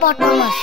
hippopotamus.